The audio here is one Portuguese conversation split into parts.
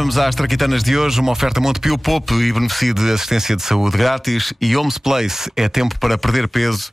vamos às traquitanas de hoje. Uma oferta Montepio Pope e beneficio de assistência de saúde grátis. E Homes Place é tempo para perder peso.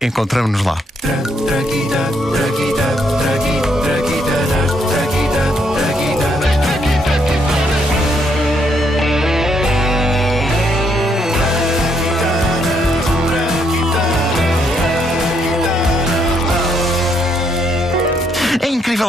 Encontramos-nos lá. É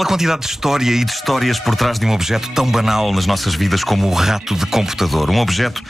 incrível a quantidade de história e de histórias por trás de um objeto tão banal nas nossas vidas como o rato de computador. Um objeto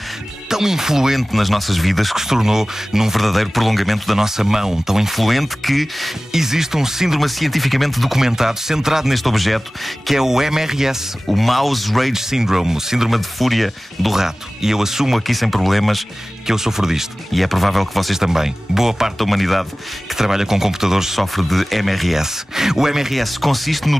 tão influente nas nossas vidas que se tornou num verdadeiro prolongamento da nossa mão. Tão influente que existe um síndrome cientificamente documentado centrado neste objeto que é o MRS, o Mouse Rage Syndrome, o síndrome de fúria do rato. E eu assumo aqui sem problemas que eu sofro disto. E é provável que vocês também. Boa parte da humanidade que trabalha com computadores sofre de MRS. O MRS consiste no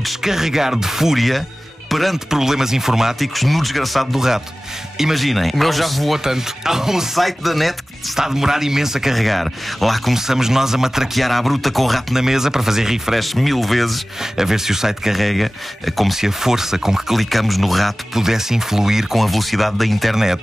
descarregar de fúria perante problemas informáticos no desgraçado do rato. Imaginem. O meu já voou tanto. Há um site da net que está a demorar imenso a carregar. Lá começamos nós a matraquear à bruta com o rato na mesa para fazer refresh mil vezes, a ver se o site carrega, como se a força com que clicamos no rato pudesse influir com a velocidade da internet.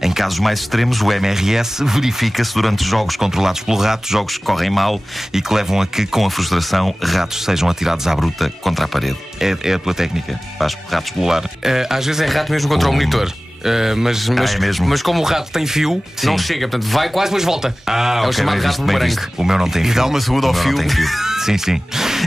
Em casos mais extremos, o MRS verifica-se durante jogos controlados pelo rato, jogos que correm mal e que levam a que, com a frustração, ratos sejam atirados à bruta contra a parede. É, é a tua técnica, faz rato explorar. Eh, às vezes é rato mesmo contra o Um- monitor. Eh, mas, mas, é mesmo? mas como o rato tem fio, Sim. não chega, portanto vai quase, mas volta. é o ok, chamado rato bumerangue. O meu não tem fio. dá uma saúde ao fio. tem Sim, sim.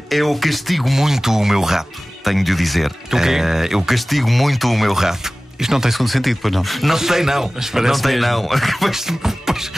Eu castigo muito o meu rato, tenho de o dizer. Tu quê? Eh, eu castigo muito o meu rato. Isto não tem segundo sentido, pois não. Não tem, não. Não tem, mesmo. não. Pois, pois,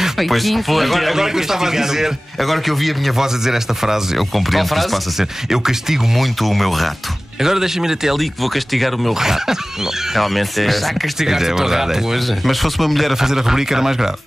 Foi pois, agora, agora que eu estava a dizer, agora que eu vi a minha voz a dizer esta frase, eu compreendo que isso frase? possa ser. Eu castigo muito o meu rato. Agora deixa-me ir até ali que vou castigar o meu rato. Não, realmente é. Já castigaste É o teu verdade, rato é. hoje. Mas se fosse uma mulher a fazer a rubrica era mais grave.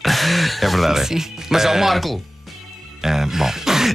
É verdade. é. Sim. Mas é o Marco. Eh, bom.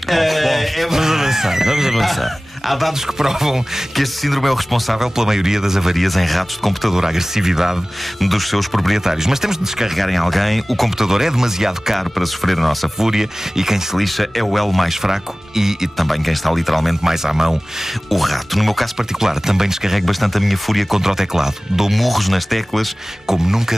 Eh, é- Vamos avançar, vamos avançar. Há dados que provam que este síndrome é o responsável pela maioria das avarias em ratos de computador, a agressividade dos seus proprietários. Mas temos de descarregar em alguém, o computador é demasiado caro para sofrer a nossa fúria e quem se lixa é o elo mais fraco e, e também quem está literalmente mais à mão, o rato. No meu caso particular, também descarrego bastante a minha fúria contra o teclado. Dou murros nas teclas como nunca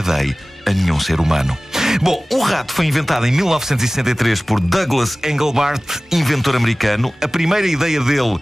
dei a nenhum ser humano. Bom, o rato foi inventado em 1963 por Douglas Engelbart, inventor americano. A primeira ideia dele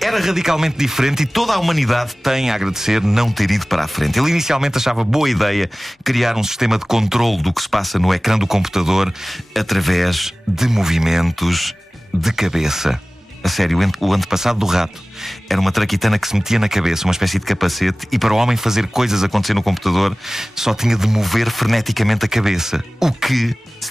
era radicalmente diferente e toda a humanidade tem a agradecer não ter ido para a frente. Ele inicialmente achava boa ideia criar um sistema de controle do que se passa no ecrã do computador através de movimentos de cabeça. A sério, o ante- o antepassado do rato era uma traquitana que se metia na cabeça, uma espécie de capacete, e para o homem fazer coisas acontecer no computador só tinha de mover freneticamente a cabeça. O que, se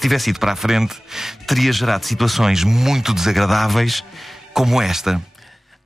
tivesse ido para a frente, teria gerado situações muito desagradáveis, como esta.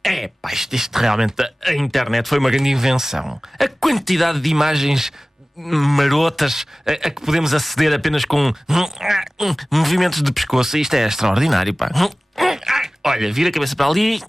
É, pá, isto, isto realmente. A internet foi uma grande invenção. A quantidade de imagens marotas a, a que podemos aceder apenas com movimentos de pescoço, isto é extraordinário, pá. Olha, vira a cabeça para ali.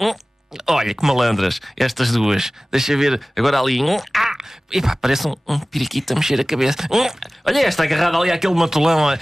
Olha que malandras, estas duas. Deixa ver, agora ali. Ah, epá, parece um, um periquito a mexer a cabeça. Olha esta agarrada ali àquele matulão. Ah,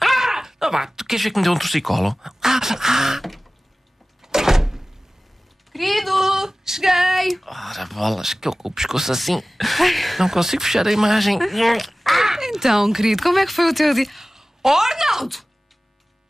ah, ah, vá, tu queres ver que me deu um torcicolo? Ah, ah. Querido, cheguei. Ora, bolas, que eu com o pescoço assim. Não consigo fechar a imagem. Então, querido, como é que foi o teu dia? Oh, Arnaldo!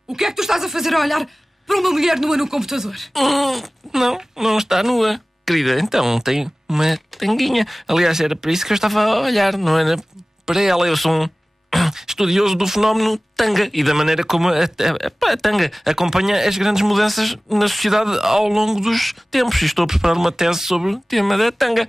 O que é que tu estás a fazer a olhar para uma mulher nua no computador? Hum, Não, não está nua. Querida, então tem uma tanguinha. Aliás, era para isso que eu estava a olhar, não era para ela. Eu sou um estudioso do fenómeno tanga e da maneira como a, a- a tanga acompanha as grandes mudanças na sociedade ao longo dos tempos. E estou a preparar uma tese sobre o tema da tanga.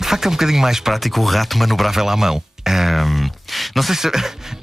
De facto, é um bocadinho mais prático o rato manobrável à mão. Ahm, não sei se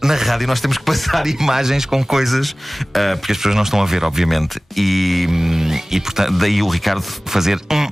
na rádio nós temos que passar imagens com coisas ah, porque as pessoas não estão a ver, obviamente. E, hum, e portanto, daí o Ricardo fazer. hum,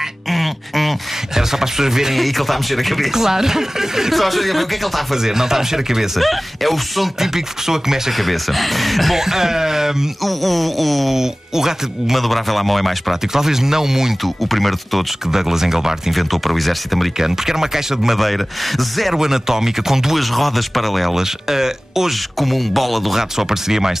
hum, hum. Era só para as pessoas verem aí que ele está a mexer a cabeça. Claro. Só as pessoas dizem, o que é que ele está a fazer? Não está a mexer a cabeça. É o som típico de pessoa que mexe a cabeça. Bom, ahm, o, o, o, rato manobrável à mão é mais prático. Talvez não muito o primeiro de todos que Douglas Engelbart inventou para o exército americano, porque era uma caixa de madeira zero anatómica com duas rodas paralelas. Ah, hoje comum bola do rato só apareceria mais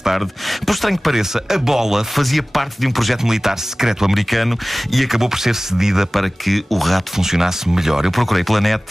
tarde. Por estranho que pareça, a bola fazia parte de um projeto militar secreto americano e acabou por ser cedida para que o rato funcionasse melhor. Eu procurei pela net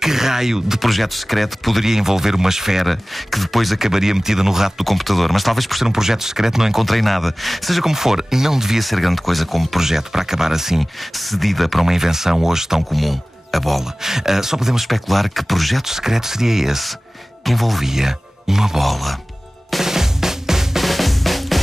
que raio de projeto secreto poderia envolver uma esfera que depois acabaria metida no rato do computador, mas talvez por ser um projeto secreto não encontrei nada. Seja como for, não devia ser grande coisa como projeto para acabar assim, cedida para uma invenção hoje tão comum a bola. Ah, só podemos especular que projeto secreto seria esse que envolvia uma bola.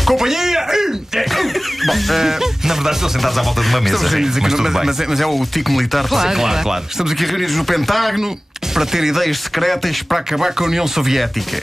Companhia! Bom, eh, Na verdade, estão sentados à volta de uma mesa. estamos reunidos aqui, mas mas, mas é, mas é o tico militar. Claro. Claro, claro. Estamos aqui reunidos no Pentágono para ter ideias secretas para acabar com a União Soviética.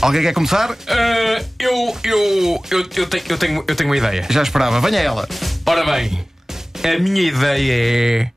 Alguém quer começar? Ah, eu, eu, eu, eu, tenho, eu, tenho, eu tenho uma ideia. Já esperava. Venha ela. Ora bem, a minha ideia é.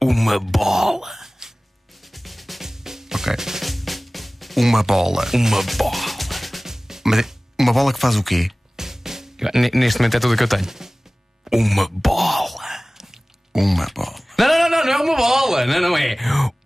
Uma bola. Ok. Uma bola. Uma bola. Mas é- uma bola que faz o quê? N- Neste momento é tudo o que eu tenho. Uma bola. Uma bola. Não, não, não, não, não é uma bola. Não, não é.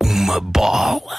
Uma bola.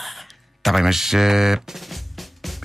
Está bem, mas. eh,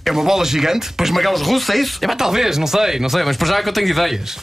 é uma bola gigante? Depois uma galas russa, é isso? É pá, talvez, não sei, não sei, mas por já é que eu tenho ideias.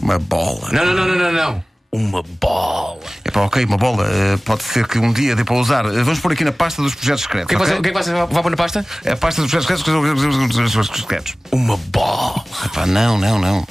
Uma bola. Não, não, não, não, não, não. Uma bola. É pá, ok, uma bola. eh, pode ser que um dia dê para usar. Eh, vamos pôr aqui na pasta dos projetos O secretos. que é que ok? você, o que é que você vai, pôr na pasta? É a pasta dos projetos secretos. secretos. Uma bola. Epá, não, não, não.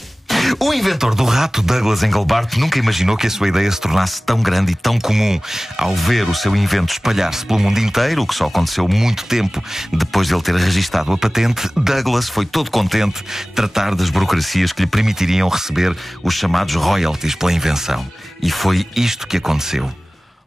O inventor do rato, Douglas Engelbart, nunca imaginou que a sua ideia se tornasse tão grande e tão comum. Ao ver o seu invento espalhar-se pelo mundo inteiro, o que só aconteceu muito tempo depois de ele ter registado a patente, Douglas foi todo contente tratar das burocracias que lhe permitiriam receber os chamados royalties pela invenção. E foi isto que aconteceu.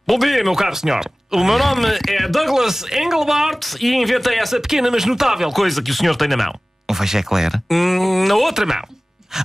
Bom dia, meu caro senhor. O meu nome é Douglas Engelbart e inventei essa pequena mas notável coisa que o senhor tem na mão. Um feixe eclair. Hum, Na outra mão.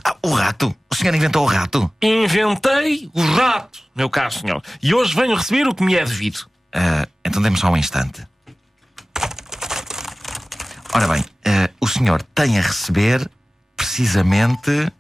Ah, o rato! O senhor inventou o rato? Inventei o rato, meu caro senhor. E hoje venho receber o que me é devido. Ah, então dê-me só um instante. Ora bem, ah, o senhor tem a receber precisamente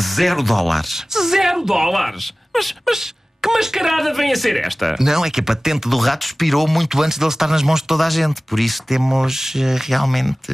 zero dólares. Zero dólares. Mas, mas que mascarada vem a ser esta? Não, é que a patente do rato expirou muito antes dele estar nas mãos de toda a gente. Por isso temos eh, realmente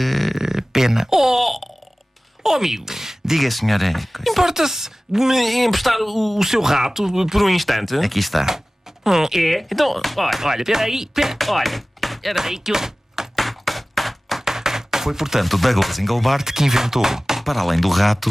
pena. Oh, oh amigo, Diga, senhora. importa-se de me emprestar o, o seu rato por um instante? Aqui está. Hum, é? Então, olha, olha, peraí, pera, olha, peraí que eu... Foi, portanto, Douglas Engelbart que inventou, para além do rato,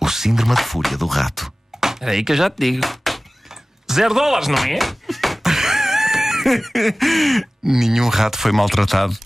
o síndrome de fúria do rato. Peraí que eu já te digo. Zero dólares, não é? Nenhum rato foi maltratado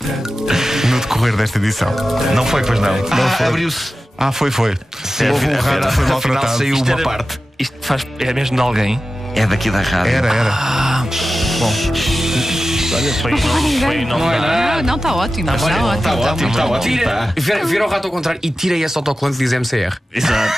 no decorrer desta edição. Não foi, pois não. foi. Abriu-se. Ah, foi, foi. Houve um rato que foi Afinal maltratado. saiu Isto uma era- parte. Isto faz, é mesmo de alguém? É daqui da rádio. Era, era. Olha, foi, Não ninguém. não, Não é nada. Não, não, está ótimo. Está Olha, ótimo. Está ótimo, está muito ótimo. Tira, vira, vira o rato ao contrário e tira esse autocolante que diz MCR. Exato.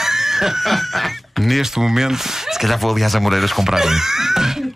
Neste momento Se calhar vou, aliás, a Moreiras comprar um.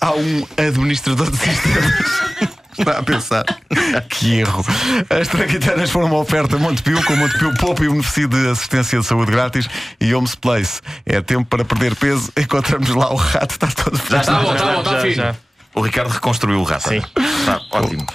há um administrador de sistemas. Está a pensar. Que erro. As traquitanas foram uma oferta Montepio, com Montepio Poupa e beneficio de assistência de saúde grátis e Homes Place. É tempo para perder peso. Encontramos lá o rato, está todo Está bom, está bom, está Já, fino. já. O Ricardo reconstruiu o rato. Sim. Está ótimo.